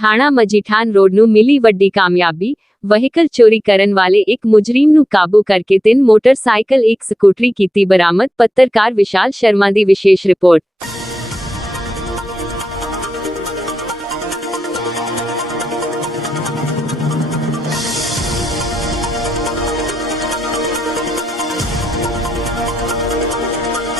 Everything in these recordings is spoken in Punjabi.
ਥਾਣਾ ਮਜੀਠਾਨ ਰੋਡ ਨੂੰ ਮਿਲੀ ਵੱਡੀ ਕਾਮਯਾਬੀ, ਵਹੀਕਲ ਚੋਰੀ ਕਰਨ ਵਾਲੇ ਇੱਕ ਮੁਜਰਿਮ ਨੂੰ ਕਾਬੂ ਕਰਕੇ ਤਿੰਨ ਮੋਟਰਸਾਈਕਲ, ਇੱਕ ਸਕੂਟਰੀ ਕੀਤੀ ਬਰਾਮਦ, ਪੱਤਰਕਾਰ ਵਿਸ਼ਾਲ ਸ਼ਰਮਾ ਦੀ ਵਿਸ਼ੇਸ਼ ਰਿਪੋਰਟ।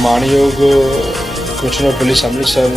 ਮਾਣਯੋਗ ਕਮਿਸ਼ਨਰ ਪੁਲਿਸ ਅੰਮ੍ਰਿਤਸਰ,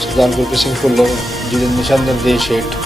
ਸਰਦਾਰ ਗੁਰਪ੍ਰੀਤ ਸਿੰਘ ਭੁੱਲਰ ਜੀ ਦੇ ਨਿਸ਼ਾਨ ਨਿਰਦੇਸ਼ ਹੇਠ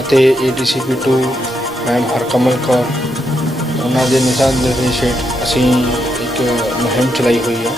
ਅਤੇ ਏਡੀਸੀਪੀ 2 ਮੈਮ ਹਰਕਮਲ ਕੌਰ, ਉਹਨਾਂ ਦੇ ਨਿਸ਼ਾਨ ਨਿਰਦੇਸ਼ ਹੇਠ ਅਸੀਂ ਇੱਕ ਮੁਹਿੰਮ ਚਲਾਈ ਹੋਈ ਹੈ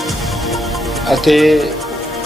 ਅਤੇ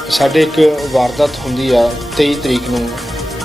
ਸਾਡੇ ਇੱਕ ਵਾਰਦਾਤ ਹੁੰਦੀ ਆ 23 ਤਰੀਕ ਨੂੰ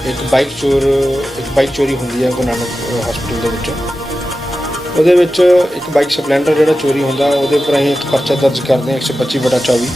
ਇੱਕ ਬਾਈਕ ਚੋਰ, ਇੱਕ ਬਾਈਕ ਚੋਰੀ ਹੁੰਦੀ ਹੈ ਗੁਰੂ ਨਾਨਕ ਹਸਪੀਟਲ ਦੇ ਵਿੱਚ। ਉਹਦੇ ਵਿੱਚ ਇੱਕ ਬਾਈਕ ਸਪਲੈਂਡਰ ਜਿਹੜਾ ਚੋਰੀ ਹੁੰਦਾ, ਉਹਦੇ ਉੱਪਰ ਅਸੀਂ ਇੱਕ ਪਰਚਾ ਦਰਜ ਕਰਦੇ ਹਾਂ 125 ਬਟਾ 24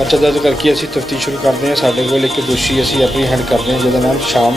ਪਰਚਾ ਦਰਜ ਕਰਕੇ ਅਸੀਂ ਤਫਤੀਸ਼ ਸ਼ੁਰੂ ਕਰਦੇ ਹਾਂ। ਸਾਡੇ ਕੋਲ ਇੱਕ ਦੋਸ਼ੀ ਅਸੀਂ ਆਪਣੀ ਹੈਂਡ ਕਰਦੇ ਹਾਂ, ਜਿਹਦਾ ਨਾਮ ਸ਼ਾਮ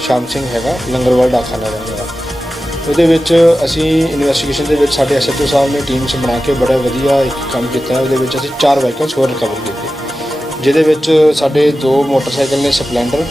ਸ਼ਾਮ ਸਿੰਘ ਹੈਗਾ, ਲੰਗਰਵਾਲ ਡਾਕਖਾਨਾ ਦਾ ਰਹਿਣ ਵਾਲਾ। ਉਹਦੇ ਵਿੱਚ ਅਸੀਂ ਇਨਵੈਸਟੀਗੇਸ਼ਨ ਦੇ ਵਿੱਚ ਸਾਡੇ ਐਸਐਚਓ ਸਾਹਿਬ ਨੇ ਟੀਮਸ ਬਣਾ ਕੇ ਬੜਾ ਵਧੀਆ ਇੱਕ ਕੰਮ ਕੀਤਾ ਉਹਦੇ ਵਿੱਚ ਅਸੀਂ ਚਾਰ ਵਾਹੀਕਲਸ ਹੋਰ ਰਿਕਵਰ ਕੀਤੇ। ਜਿਹਦੇ ਵਿੱਚ ਸਾਡੇ ਦੋ ਮੋਟਰਸਾਈਕਲ ਨੇ ਸਪਲੈਂਡਰ,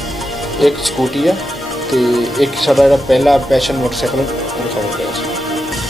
ਇੱਕ ਸਕੂਟੀ ਆ ਤੇ ਇੱਕ ਸਾਡਾ ਜਿਹੜਾ ਪਹਿਲਾ ਪੈਸ਼ਨ ਮੋਟਰਸਾਈਕਲ ਰਿਕਵਰ ਹੋਇਆ ਸੀ।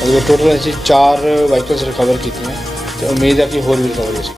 ਉਹਦੇ ਵਿੱਚ ਟੋਟਲ ਅਸੀਂ ਚਾਰ ਵਾਹੀਕਲਸ ਰਿਕਵਰ ਕੀਤੀਆਂ ਤੇ ਉਮੀਦ ਹੈ ਕਿ ਹੋਰ ਵੀ ਰਿਕਵਰ ਹੋ